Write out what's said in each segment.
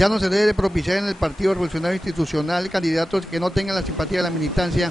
Ya no se debe propiciar en el Partido Revolucionario Institucional candidatos que no tengan la simpatía de la militancia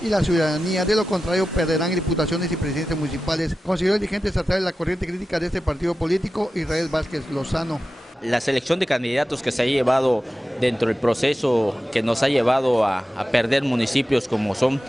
y la ciudadanía. De lo contrario, perderán diputaciones y presidencias municipales. Consiguió el dirigente estatal de la corriente crítica de este partido político, Israel Vázquez Lozano. La selección de candidatos que se ha llevado dentro del proceso que nos ha llevado a, perder municipios como son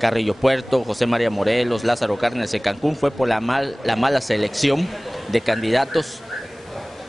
Carrillo Puerto, José María Morelos, Lázaro Cárdenas de Cancún fue por la, mal, la mala selección de candidatos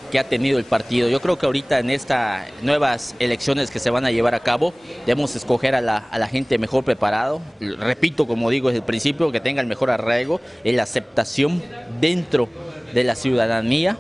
que ha tenido el partido. Yo creo que ahorita en estas nuevas elecciones que se van a llevar a cabo, debemos escoger a la, gente mejor preparado. Repito, como digo desde el principio, que tenga el mejor arraigo, la aceptación dentro de la ciudadanía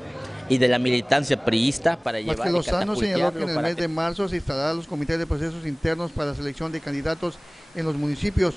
y de la militancia priista para llevar que Lozano señaló que en el mes de marzo se instalarán los comités de procesos internos para la selección de candidatos en los municipios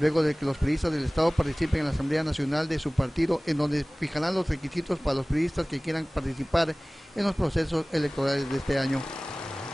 luego de que los periodistas del Estado participen en la Asamblea Nacional de su partido, en donde fijarán los requisitos para los periodistas que quieran participar en los procesos electorales de este año.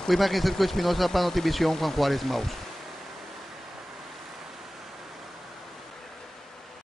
Fue Sergio Espinosa para Notivisión, Juan Juárez Maus.